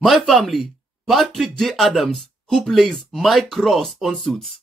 My family, Patrick J. Adams, who plays Mike Ross on Suits,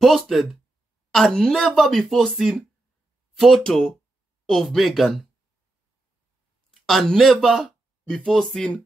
posted a never before seen photo of Meghan. A never before seen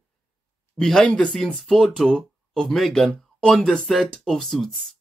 behind the scenes photo of Meghan on the set of Suits.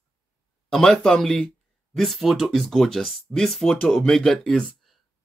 And my family, this photo is gorgeous. This photo of Meghan is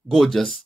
gorgeous.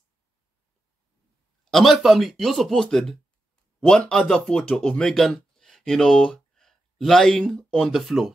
And my family, he also posted one other photo of Meghan, you know, lying on the floor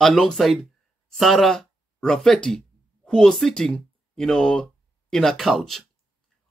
alongside Sarah Rafferty, who was sitting, you know, in a couch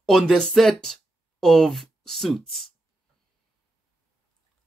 on the set of Suits.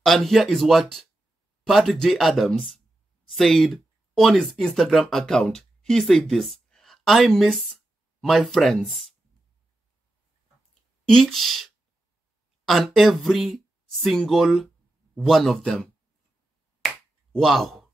And here is what Patrick J. Adams said on his Instagram account. He said this I miss my friends. Each and every single one of them. Wow.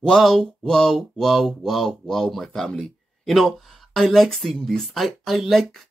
Wow, wow, wow, wow, wow, my family. You know, I like seeing this. I, I like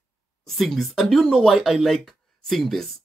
seeing this. And do you know why I like seeing this?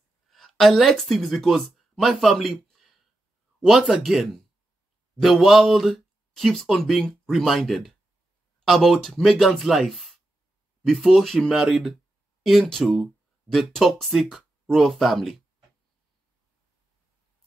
I like seeing this because my family, once again, the world keeps on being reminded about Meghan's life before she married into the toxic royal family.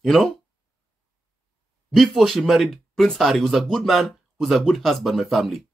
You know? Before she married Prince Harry, who's a good man, who's a good husband, my family.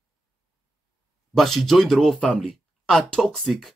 But she joined the royal family, a toxic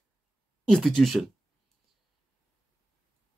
institution.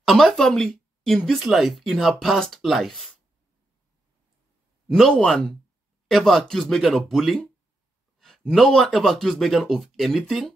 And my family, in this life, in her past life, no one ever accused Meghan of bullying. No one ever accused Meghan of anything.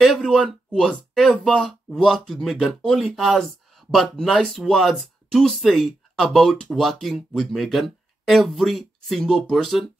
Everyone who has ever worked with Meghan only has but nice words to say about working with Meghan. Every single person.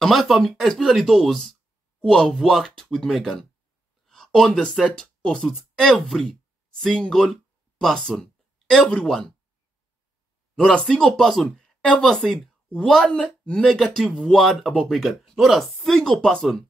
And my family, especially those who have worked with Meghan on the set of Suits, every single person, everyone, not a single person ever said one negative word about Meghan. Not a single person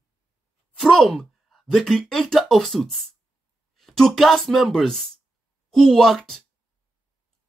from the creator of Suits to cast members who worked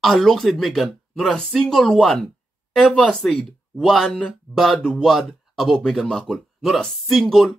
alongside Meghan, not a single one ever said one bad word about Meghan Markle. Not a single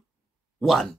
one.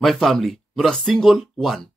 My family, not a single one.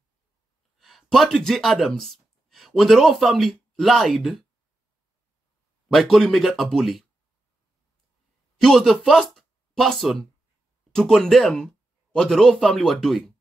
Patrick J. Adams, when the royal family lied by calling Meghan a bully, he was the first person to condemn what the royal family were doing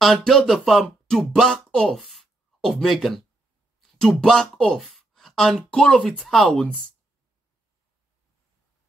and tell the firm to back off of Meghan, to back off and call off its hounds,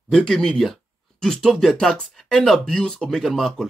the UK media, to stop the attacks and abuse of Meghan Markle.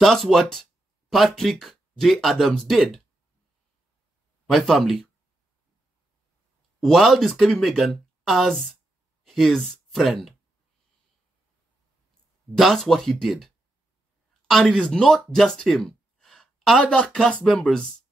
That's what Patrick J. Adams did. My family. While describing Meghan as his friend. That's what he did. And it is not just him. Other cast members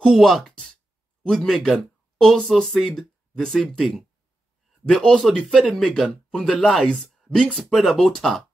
who worked with Meghan also said the same thing. They also defended Meghan from the lies being spread about her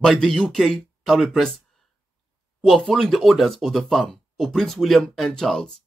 by the UK tabloid press who are following the orders of the firm of Prince William and Charles.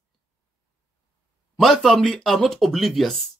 My family are not oblivious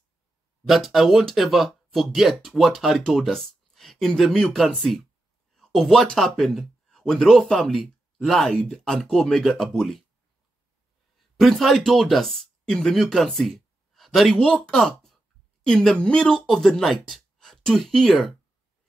that I won't ever forget what Harry told us in the Me You Can't See of what happened when the royal family lied and called Meghan a bully. Prince Harry told us in the Me You Can't See that he woke up in the middle of the night to hear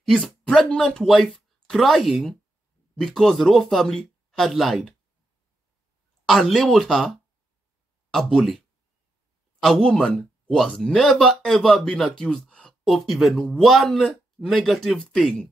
his pregnant wife crying because the royal family had lied and labeled her a bully. A woman who has never ever been accused of even one negative thing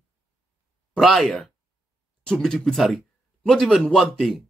prior to meeting Harry. Not even one thing.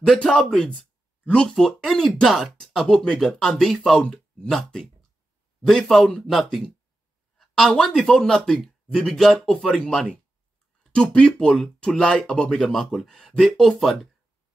The tabloids looked for any dirt about Meghan and they found nothing. They found nothing. And when they found nothing, they began offering money to people to lie about Meghan Markle. They offered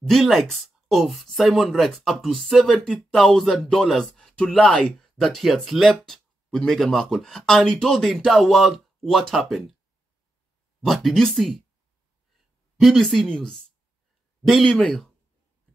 the likes of Simon Rex up to $70,000 to lie that he had slept with Meghan Markle. And he told the entire world what happened. But did you see BBC News, Daily Mail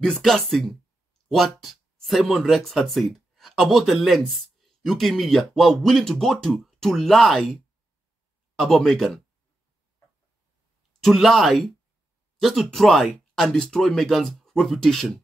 discussing what Simon Rex had said about the lengths UK media were willing to go to to lie about Meghan? To lie just to try and destroy Meghan's reputation.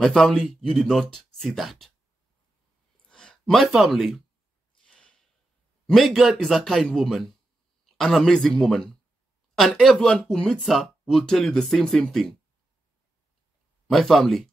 My family, you did not see that. My family, Meghan is a kind woman, an amazing woman, and everyone who meets her will tell you the same same thing. My family,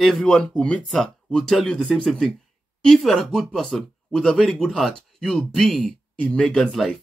everyone who meets her will tell you the same same thing. If you're a good person with a very good heart, you'll be in Meghan's life.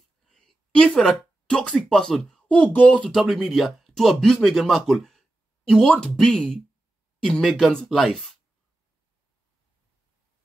If you're a toxic person who goes to tabloid media to abuse Meghan Markle, you won't be in Meghan's life.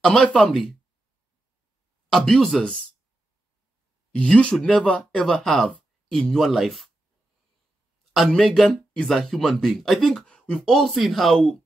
And my family, abusers, you should never ever have in your life. And Meghan is a human being. I think we've all seen how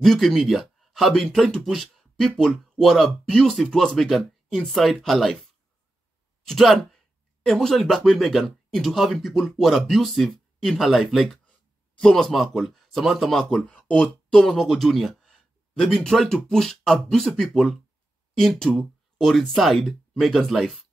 the UK media have been trying to push people who are abusive towards Meghan inside her life. To try and emotionally blackmail Meghan into having people who are abusive in her life, like Thomas Markle, Samantha Markle, or Thomas Markle Jr. They've been trying to push abusive people into or inside Meghan's life.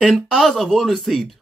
And as I've always said,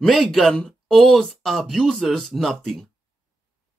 Meghan owes abusers nothing.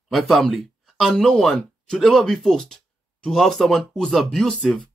My family. And no one should ever be forced to have someone who's abusive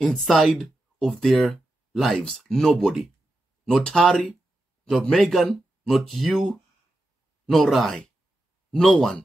inside of their lives. Nobody. Not Harry, not Meghan, not you, nor I. No one.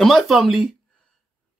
In my family,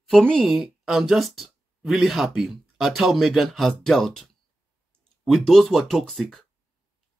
for me, I'm just really happy at how Meghan has dealt with those who are toxic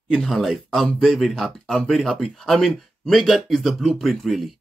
in her life. I'm very, very happy. I'm very happy. I mean, Meghan is the blueprint, really,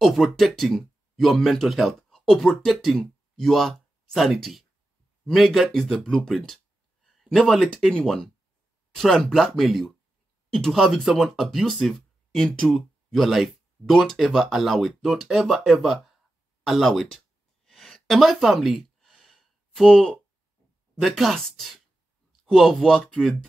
of protecting your mental health, of protecting your sanity. Meghan is the blueprint. Never let anyone try and blackmail you into having someone abusive into your life. Don't ever allow it. Don't ever, ever allow it. And my family, for the cast who have worked with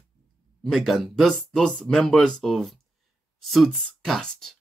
Meghan, those, those members of Suits cast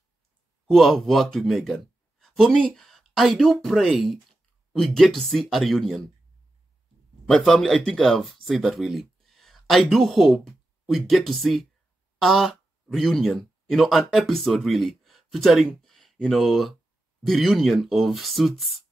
who have worked with Meghan, for me, I do pray we get to see a reunion. My family, I think I have said that really. I do hope we get to see a reunion, you know, an episode really featuring, you know, the reunion of Suits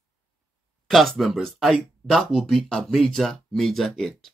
cast members. I that will be a major, major hit.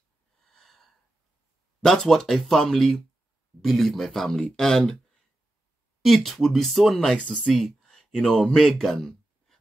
That's what I firmly believe, my family. And it would be so nice to see, you know, Meghan,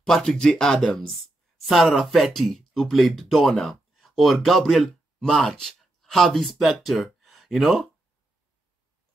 Patrick J. Adams, Sarah Rafferty, who played Donna, or Gabriel Macht, Harvey Specter, you know,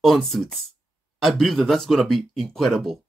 on suits. I believe that that's going to be incredible.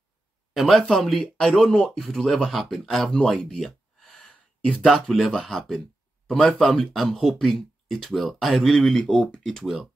And my family, I don't know if it will ever happen. I have no idea if that will ever happen. But my family, I'm hoping it will. I really, really hope it will.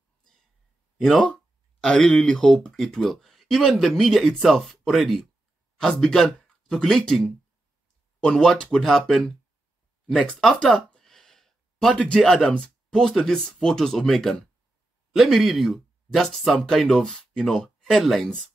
You know, I really, really hope it will. Even the media itself already has begun speculating on what could happen next. After Patrick J. Adams posted these photos of Meghan, let me read you just some kind of, you know, headlines.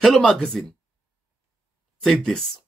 Hello Magazine said this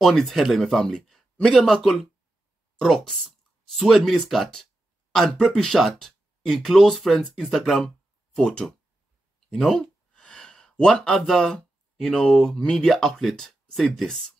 on its headline, my family. Meghan Markle rocks, suede miniskirt, and preppy shirt in close friends Instagram photo. You know? One other, you know, media outlet said this.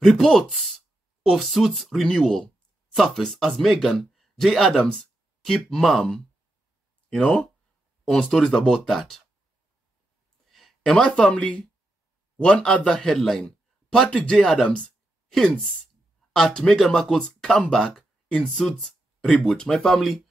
Reports of suits renewal surface as Meghan J. Adams keep mum you know, on stories about that. In my family, one other headline Patrick J. Adams hints at Meghan Markle's comeback in Suits reboot. My family,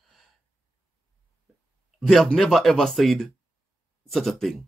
they have never ever said such a thing.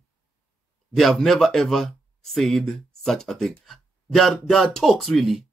They have never ever said such a thing. There are, there are talks really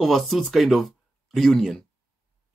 over Suits kind of reunion.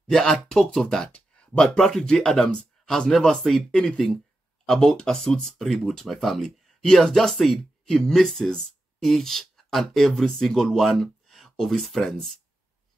There are talks of that. But Patrick J. Adams has never said anything about a Suits reboot, my family. He has just said he misses each and every single one of his friends,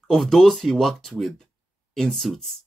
of those he worked with in Suits.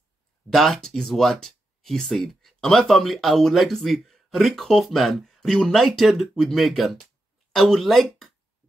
That is what he said. And my family, I would like to see Rick Hoffman reunited with Meghan. I would like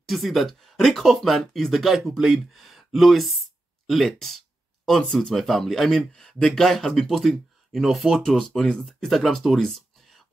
to see that. Rick Hoffman is the guy who played Louis Litt on Suits, my family. I mean, the guy has been posting, you know, photos on his Instagram stories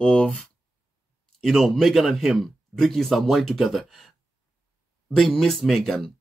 of, you know, Meghan and him drinking some wine together. They miss Meghan.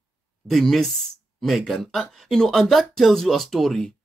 They miss Meghan. Uh, you know, and that tells you a story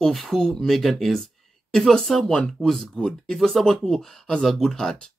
of who Meghan is. If you're someone who is good, if you're someone who has a good heart,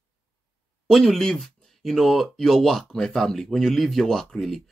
when you leave, you know, your work, my family, when you leave your work, really,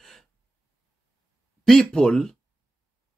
people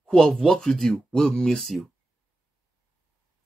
who have worked with you will miss you.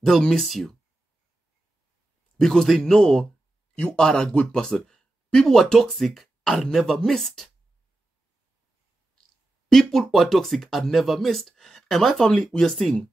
They'll miss you because they know you are a good person. People who are toxic are never missed. People who are toxic are never missed. And my family, we are seeing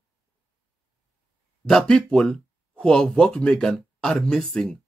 the people who have worked with Meghan are missing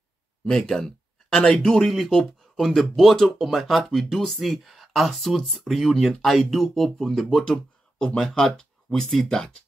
Meghan. And I do really hope from the bottom of my heart we do see a Suits reunion. I do hope from the bottom of my heart we see that.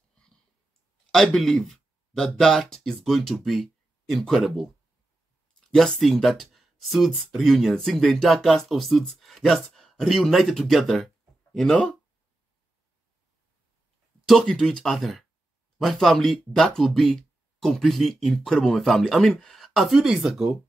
I believe that that is going to be incredible. Just seeing that Suits reunion, seeing the entire cast of Suits just reunited together, you know, talking to each other my family, that will be completely incredible, my family. I mean, a few days ago,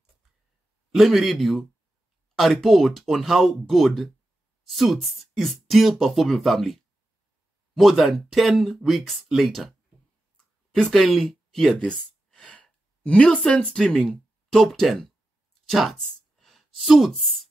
let me read you a report on how good Suits is still performing, family. More than 10 weeks later. Please kindly hear this. Nielsen streaming top 10 charts. Suits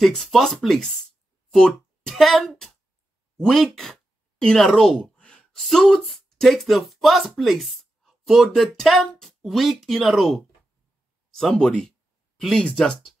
takes first place for 10th week in a row. Suits takes the first place for the 10th week in a row. Somebody, please just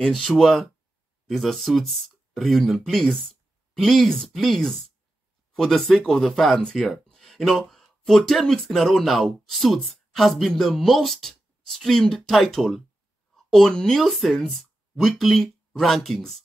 ensure there's a suits reunion. Please, please, please, for the sake of the fans here. You know, for 10 weeks in a row now, Suits has been the most streamed title on Nielsen's weekly rankings.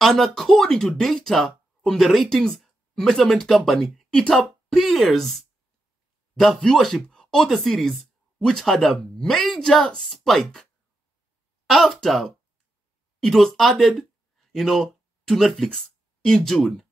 And according to data from the ratings measurement company, it appears the viewership of the series, which had a major spike after it was added, you know, to Netflix in June,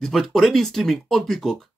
despite already streaming on Peacock,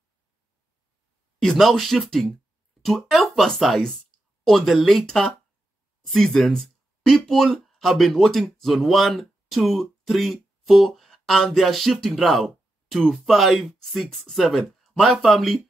is now shifting to emphasize on the later seasons. People have been watching zone one, two, three, four, and they are shifting now to five, six, seven. My family,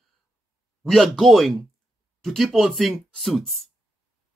we are going to keep on seeing suits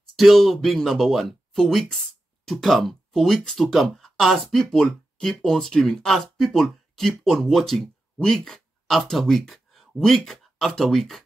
still being number one for weeks to come, for weeks to come, as people keep on streaming, as people keep on watching week after week, week after week.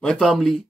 My family,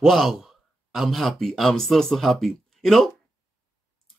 wow, I'm happy. I'm so, so happy. You know,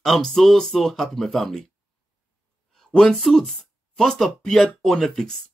I'm so, so happy, my family. When Suits first appeared on Netflix,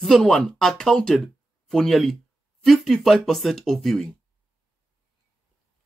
season one accounted for nearly 55% of viewing.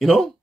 You know?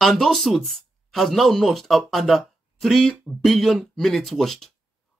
And those suits has now notched up under 3 billion minutes watched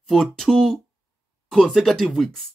for two consecutive weeks.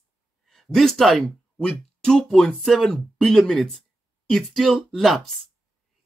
This time with 2.7 billion minutes, it still laps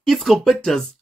its competitors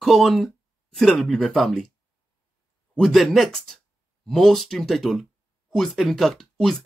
considerably, my family, with the next most streamed title who is Carter, who is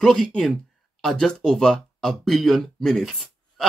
clocking in at just over a billion minutes.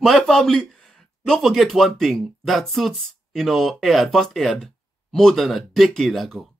My family, don't forget one thing that Suits, you know, aired, first aired more than a decade ago.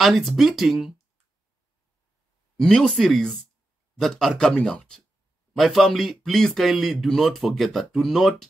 And it's beating new series that are coming out. My family, please kindly do not forget that. Do not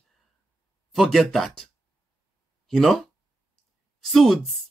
forget that. You know? Suits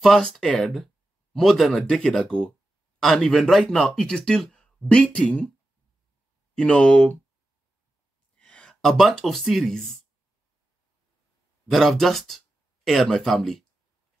first aired more than a decade ago, and even right now, it is still beating, you know, a bunch of series that have just aired my family.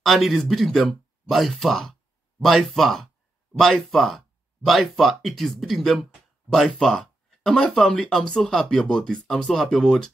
And it is beating them by far, by far, by far, by far. It is beating them by far. And my family, I'm so happy about this. I'm so happy about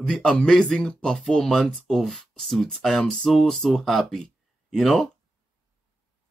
the amazing performance of Suits. I am so, so happy you know?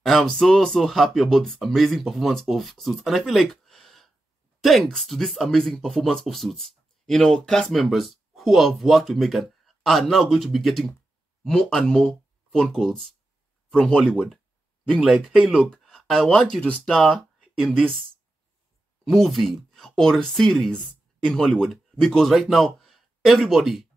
I am so, so happy about this amazing performance of Suits. And I feel like thanks to this amazing performance of Suits, you know, cast members who have worked with Meghan are now going to be getting more and more phone calls from Hollywood, being like, hey, look, I want you to star in this movie or series in Hollywood. Because right now, everybody,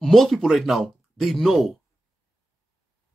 most people right now, they know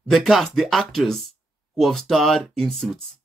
the cast, the actors who have starred in suits.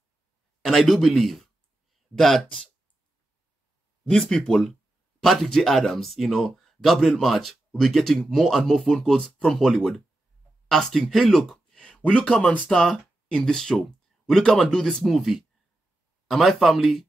And I do believe that these people, Patrick J. Adams, you know, Gabriel Macht, will be getting more and more phone calls from Hollywood asking, hey, look, will you come and star in this show? Will you come and do this movie? And my family,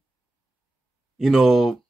you know,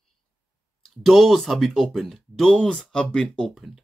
doors have been opened. Doors have been opened.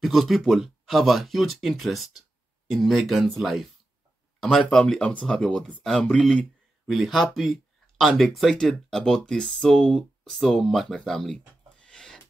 Because people have a huge interest in Meghan's life. And my family, I'm so happy about this. I am really, really happy and excited about this so, so much, my family.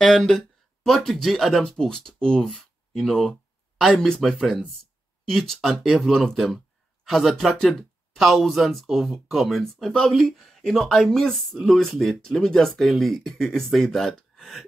And Patrick J. Adams' post of, you know, I miss my friends, each and every one of them, has attracted thousands of comments. My family, you know, I miss Lois Late. Let me just kindly say that.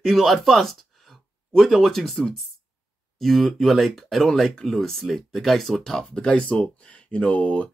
You know, at first, when you're watching Suits, you you are like, I don't like Lois Late. The guy's so tough. The guy's so, you know,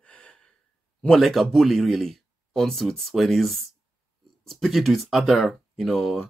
more like a bully really on suits when he's speaking to his other, you know,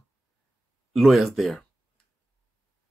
lawyers there.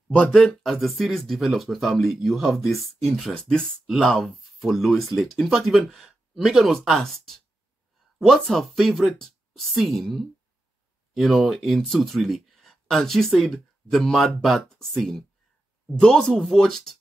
But then as the series develops, my family, you have this interest, this love for Lois Late. In fact, even Meghan was asked, what's her favorite scene, you know, in Suits really? And she said the mud bath scene those who've watched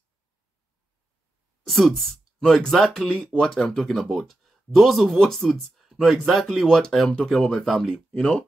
Suits know exactly what I'm talking about. Those who've watched Suits know exactly what I am talking about my family, you know?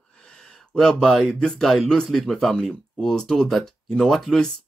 Whereby this guy, Late, my family, was told that, you know what, Lois,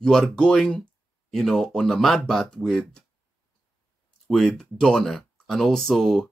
you are going, you know, on a mad bath with with Donna and also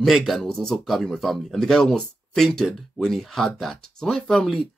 Meghan was also coming my family. And the guy almost fainted when he heard that. So my family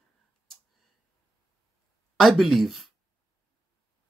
I believe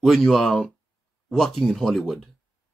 when you are working in Hollywood,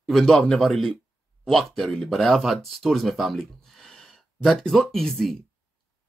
even though I've never really worked there really, but I have had stories my family, that it's not easy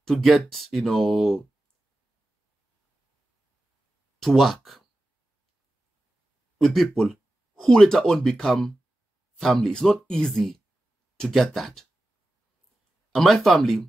to get, you know, to work with people who later on become family. It's not easy to get that. And my family,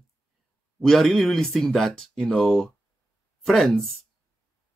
we are really, really seeing that, you know, friends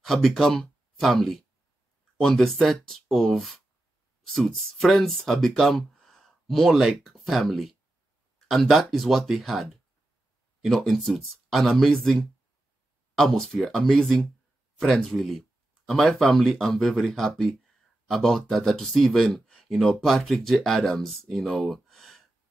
have become family on the set of Suits. Friends have become more like family. And that is what they had, you know, in Suits. An amazing atmosphere, amazing friends, really. And my family, I'm very, very happy about that. That to see even, you know, Patrick J. Adams, you know,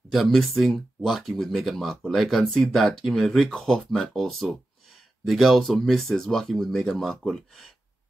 they're missing working with Meghan Markle. I can see that even Rick Hoffman also the guy also misses working with Meghan Markle.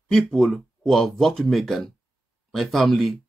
People who have worked with Meghan, my family,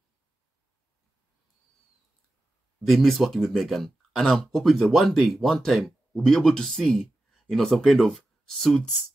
they miss working with Meghan. And I'm hoping that one day, one time, we'll be able to see, you know, some kind of suits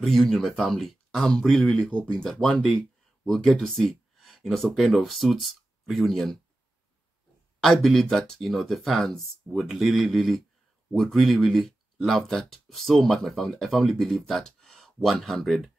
reunion my family. I'm really, really hoping that one day we'll get to see, you know, some kind of suits reunion. I believe that, you know, the fans would really, really, would really, really love that so much, my family. I family believe that 100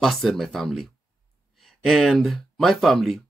percent, my family. And my family,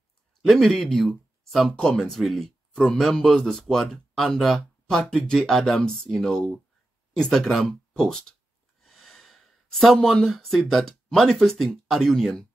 let me read you some comments really from members the squad under Patrick J. Adams, you know, Instagram post. Someone said that manifesting a reunion,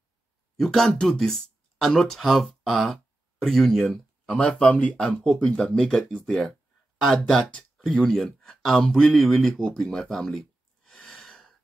you can't do this and not have a reunion. And my family, I'm hoping that Meghan is there at that reunion. I'm really, really hoping, my family.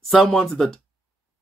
Someone said that,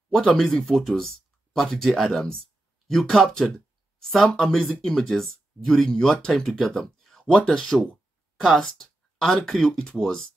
what amazing photos, Patrick J. Adams. You captured some amazing images during your time together. What a show, cast, and crew it was.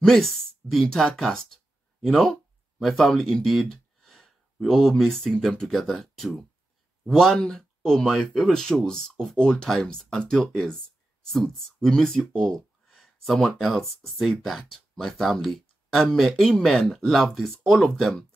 Miss the entire cast. You know, my family indeed, we all miss seeing them together too. One of my favorite shows of all times and still is Suits. We miss you all. Someone else said that. My family. Amen. Amen. Love this. All of them.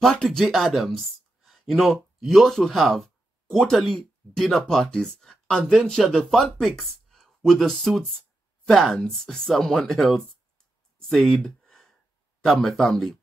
Patrick J. Adams. You know, you should have quarterly dinner parties and then share the fun pics with the suits fans. Someone else said, Tell my family.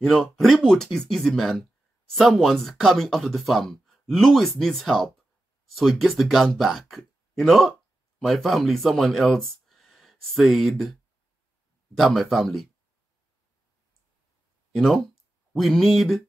You know, reboot is easy, man. Someone's coming after the farm. Louis needs help, so he gets the gang back. You know, my family, someone else said, Damn my family. You know, we need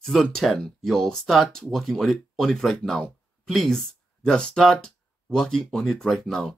season 10. Y'all start working on it on it right now. Please, just start working on it right now.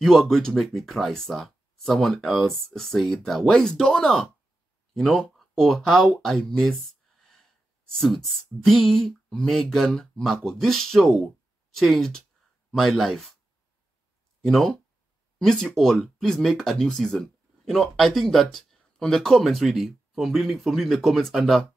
You are going to make me cry, sir. Someone else said that. Where is Donna? You know, or how I miss Suits. The Meghan Markle. This show changed my life. You know, miss you all. Please make a new season. You know, I think that from the comments, really, from reading from reading the comments under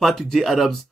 Patrick J. Adams'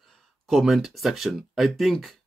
comment section, I think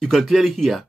you can clearly hear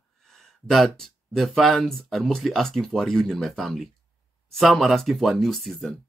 that the fans are mostly asking for a reunion, my family. Some are asking for a new season.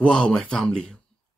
Wow, my family.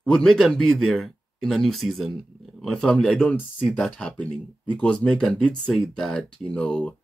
Would Meghan be there in a new season? My family, I don't see that happening because Meghan did say that, you know,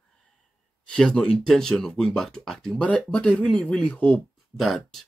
she has no intention of going back to acting. But I but I really, really hope that,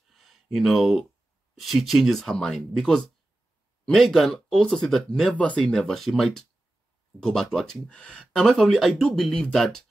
you know, she changes her mind. Because Meghan also said that never say never. She might go back to acting. And my family, I do believe that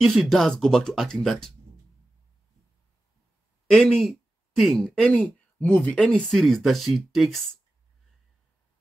if she does go back to acting, that anything, any movie, any series that she takes,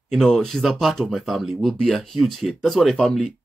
you know, she's a part of my family, will be a huge hit. That's what I family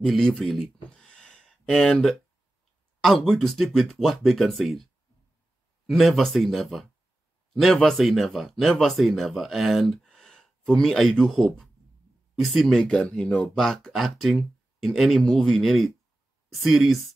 believe, really. And I'm going to stick with what Meghan said. Never say never. Never say never. Never say never. And for me, I do hope we see Meghan, you know, back acting in any movie, in any series.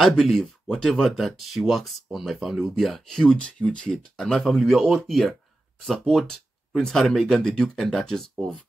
I believe whatever that she works on my family will be a huge, huge hit. And my family, we are all here to support Prince Harry, Meghan, the Duke and Duchess of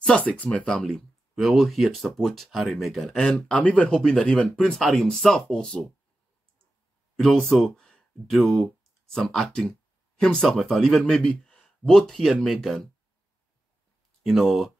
Sussex, my family. We're all here to support Harry, Meghan. And I'm even hoping that even Prince Harry himself also will also do some acting himself, my family. Even maybe both he and Meghan you know,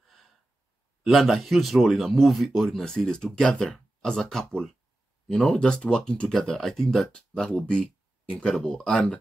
land a huge role in a movie or in a series together as a couple, you know, just working together. I think that that will be incredible. And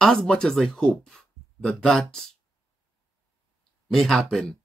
as much as I hope that that may happen,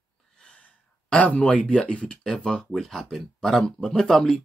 I have no idea if it ever will happen. But I'm, but my family,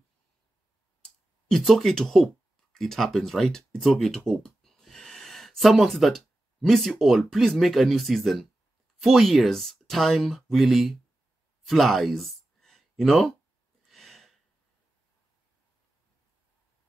it's okay to hope it happens, right? It's okay to hope. Someone said that, miss you all. Please make a new season four years, time really flies, you know?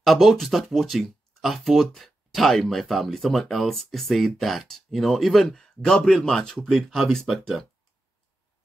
About to start watching a fourth time, my family. Someone else said that, you know, even Gabriel Macht, who played Harvey Specter,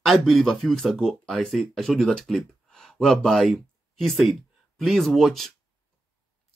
I believe a few weeks ago, I say I showed you that clip whereby he said, please watch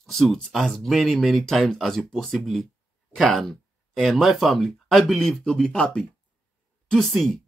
Suits as many, many times as you possibly can. And my family, I believe he'll be happy to see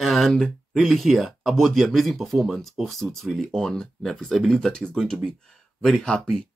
and really hear about the amazing performance of Suits really on Netflix. I believe that he's going to be very happy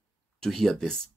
to hear this.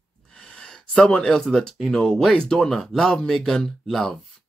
Someone else that, you know, where is Donna? Love Meghan, love.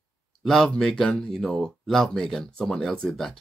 Love Meghan, you know, love Meghan. Someone else said that.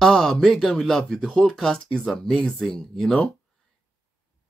Ah, Meghan, we love you. The whole cast is amazing, you know?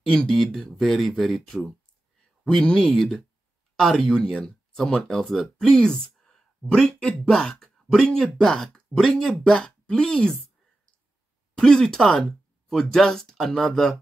Indeed, very, very true. We need a reunion. Someone else said, please Bring it back. Bring it back. Bring it back. Please. Please return for just another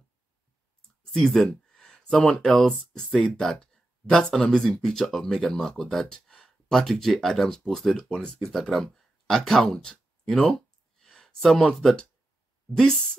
season. Someone else said that that's an amazing picture of Meghan Markle that Patrick J. Adams posted on his Instagram account. You know, someone that this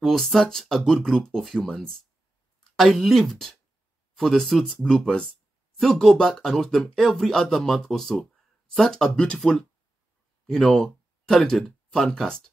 was such a good group of humans. I lived for the suits bloopers. Still go back and watch them every other month or so. Such a beautiful, you know, talented fan cast.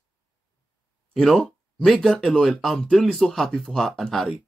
You know, Meghan Eloel, I'm genuinely so happy for her and Harry.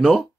You know,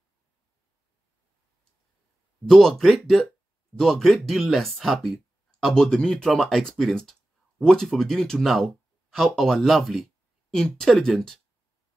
though a great de- though a great deal less happy about the mini trauma I experienced, watching from beginning to now how our lovely, intelligent,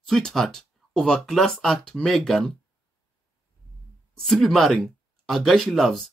sweetheart of a class act Meghan simply marrying a guy she loves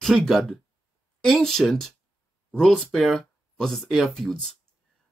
triggered ancient role spare versus heir feuds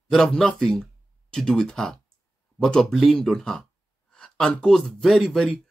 that have nothing to do with her, but are blamed on her and caused very, very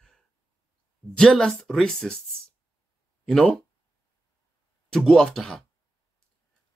jealous racists, you know, to go after her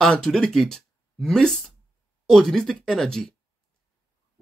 and to dedicate misogynistic energy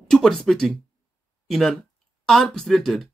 to participating in an unprecedented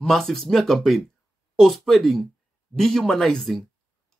massive smear campaign or spreading dehumanizing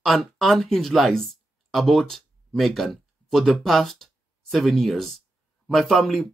and unhinged lies about Meghan for the past seven years. My family,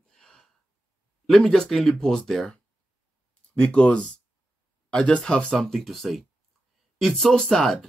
let me just kindly pause there because I just have something to say. It's so sad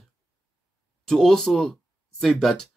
to also say that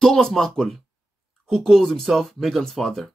Thomas Markle, who calls himself Meghan's father,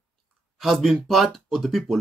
has been part of the people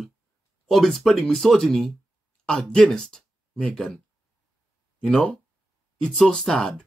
who have been spreading misogyny against Meghan. You know, it's so sad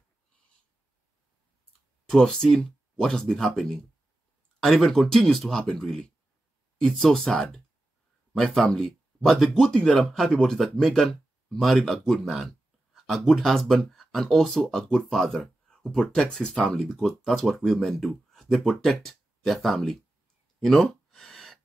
to have seen what has been happening and even continues to happen, really. It's so sad, my family. But the good thing that I'm happy about is that Meghan married a good man, a good husband, and also a good father who protects his family because that's what real men do. They protect their family, you know?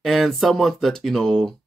And someone that, you know,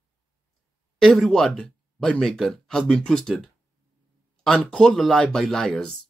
every word by Meghan has been twisted and called a lie by liars.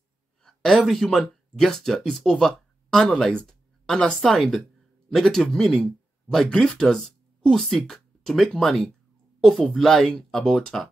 Every human gesture is over analyzed and assigned negative meaning by grifters who seek to make money off of lying about her.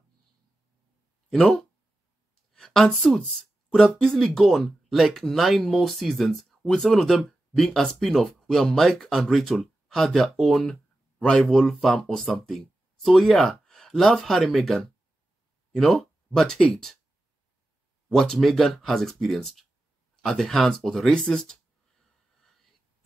You know? And Suits could have easily gone like nine more seasons, with seven of them being a spin off where Mike and Rachel had their own rival farm or something. So, yeah, love Harry Meghan, you know, but hate what Meghan has experienced at the hands of the racist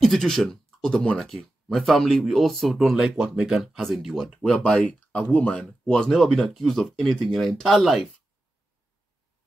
institution of the monarchy. My family, we also don't like what Meghan has endured, whereby a woman who has never been accused of anything in her entire life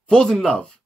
falls in love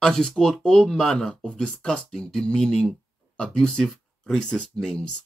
and she's called all manner of disgusting, demeaning, abusive, racist names.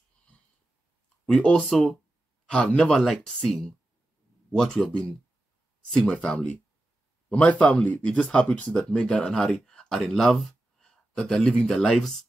We also have never liked seeing what we have been seeing my family. But my family, we're just happy to see that Meghan and Harry are in love, that they're living their lives.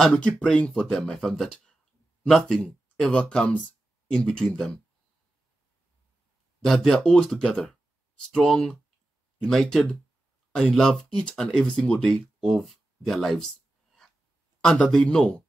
And we keep praying for them, my family, that nothing ever comes in between them. That they are always together, strong, united, and in love each and every single day of their lives. And that they know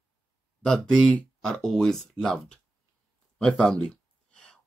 that they are always loved. My family,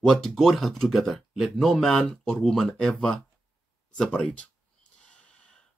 what God has put together, let no man or woman ever separate.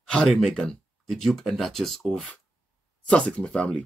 Harry Meghan, the Duke and Duchess of Sussex, my family.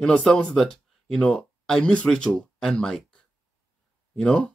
You know, someone said that, you know, I miss Rachel and Mike. You know,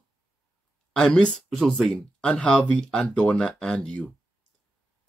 I miss Rachel Zane and Harvey and Donna and you.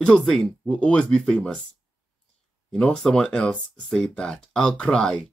Rachel Zane will always be famous. You know, someone else said that. I'll cry.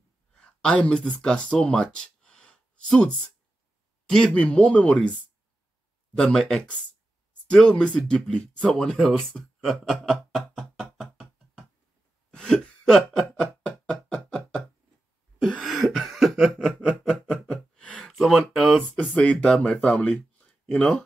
I miss this cast so much. Suits gave me more memories than my ex. Still miss it deeply. Someone else. Someone else said that, my family. You know?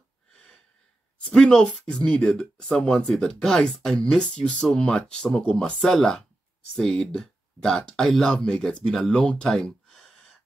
Spin off is needed. Someone said that, guys, I miss you so much. Someone called Marcella said that I love Mega. It's been a long time.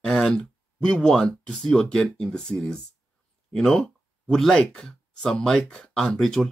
And we want to see you again in the series. You know, would like some Mike and Rachel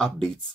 updates.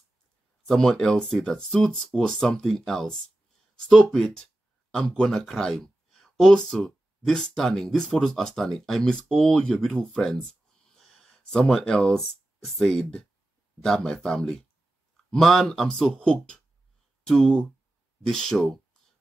Someone else said that Suits was something else. Stop it. I'm gonna cry. Also, this stunning. These photos are stunning. I miss all your beautiful friends. Someone else said that my family. Man, I'm so hooked to this show.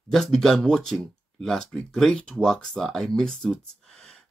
Just began watching last week. Great work, sir. I miss Suits.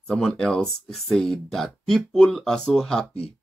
Someone else said that people are so happy.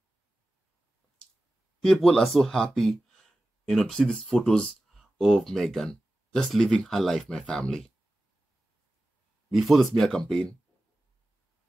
People are so happy, you know, to see these photos of Meghan just living her life, my family. Before the smear campaign,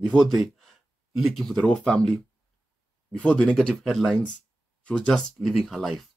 before the leaking for the royal family, before the negative headlines, she was just living her life.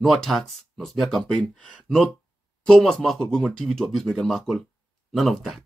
No attacks, no smear campaign, no Thomas Markle going on TV to abuse Meghan Markle. None of that.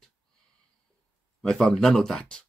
My family, none of that.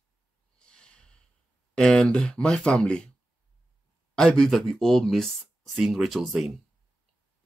And my family, I believe that we all miss seeing Rachel Zane.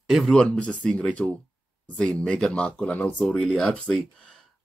Everyone misses seeing Rachel Zane, Meghan Markle, and also really, I have to say,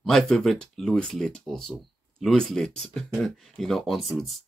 my favorite, Louis Litt also. Louis Litt, you know, on Suits.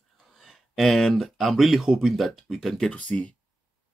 And I'm really hoping that we can get to see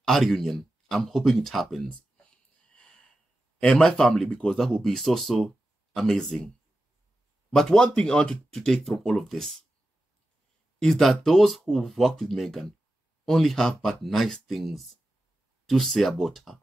our union. I'm hoping it happens. And my family, because that will be so, so amazing. But one thing I want to, to take from all of this is that those who worked with Meghan only have but nice things to say about her.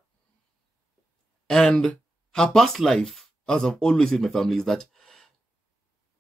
And her past life, as I've always said my family, is that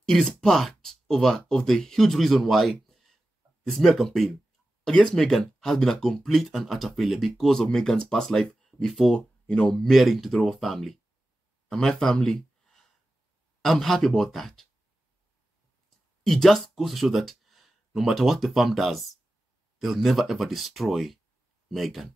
it is part of, a, of the huge reason why the smear campaign against Meghan has been a complete and utter failure because of Meghan's past life before, you know, marrying to the royal family. And my family, I'm happy about that. It just goes to show that no matter what the firm does, they'll never ever destroy Meghan.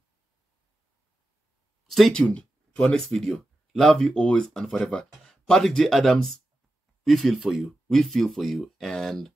Stay tuned to our next video. Love you always and forever. Patrick J. Adams, we feel for you. We feel for you. And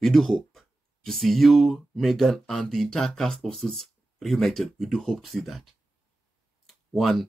we do hope to see you, Meghan, and the entire cast of Suits reunited. We do hope to see that. One,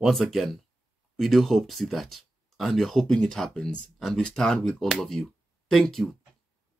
once again, we do hope to see that. And we're hoping it happens. And we stand with all of you. Thank you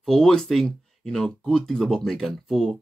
for always saying, you know, good things about Meghan, for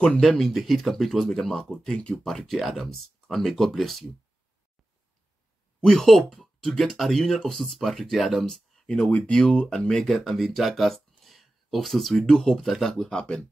condemning the hate campaign towards Meghan Markle. Thank you, Patrick J. Adams, and may God bless you. We hope to get a reunion of Suits Patrick J. Adams, you know, with you and Meghan and the entire cast of Suits. We do hope that that will happen.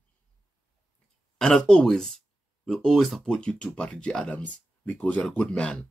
And as always, we'll always support you too, Patrick J. Adams, because you're a good man.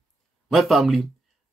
My family,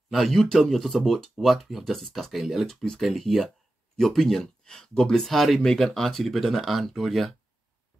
now you tell me your thoughts about what we have just discussed kindly. I'd like to please kindly hear your opinion. God bless Harry, Meghan, Archie, Bedana, and Doria,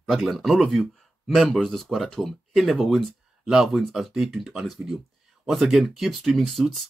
Ragland, and all of you members of the squad at home. He never wins, love wins, and stay tuned on this video. Once again, keep streaming Suits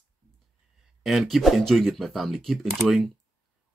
and keep enjoying it, my family. Keep enjoying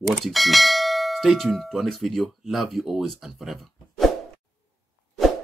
watching Suits. Stay tuned to our next video. Love you always and forever.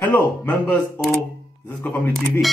Hello, members of Zesco Family TV.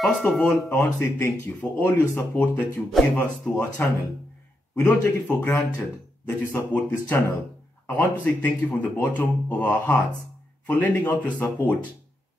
First of all, I want to say thank you for all your support that you give us to our channel. We don't take it for granted that you support this channel. I want to say thank you from the bottom of our hearts for lending out your support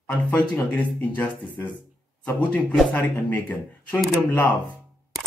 and fighting against injustices, supporting Prince Harry and Meghan, showing them love.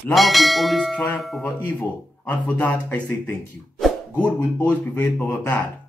Love will always triumph over evil, and for that I say thank you. Good will always prevail over bad.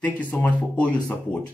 Thank you so much for all your support.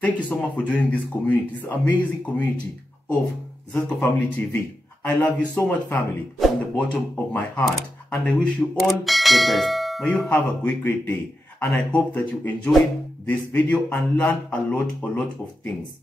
Thank you so much for joining this community, this amazing community of Zesco Family TV. I love you so much, family, from the bottom of my heart, and I wish you all the best. May you have a great, great day. And I hope that you enjoyed this video and learned a lot, a lot of things.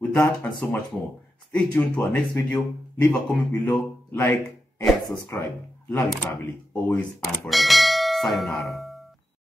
With that and so much more, stay tuned to our next video. Leave a comment below, like, and subscribe. Love you, family, always and forever. Sayonara.